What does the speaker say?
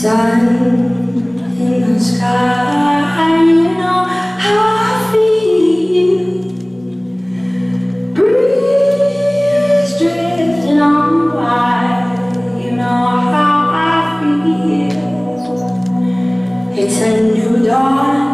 Sun in the sky, you know how I feel. Breeze drifting on by, you know how I feel. It's a new dawn.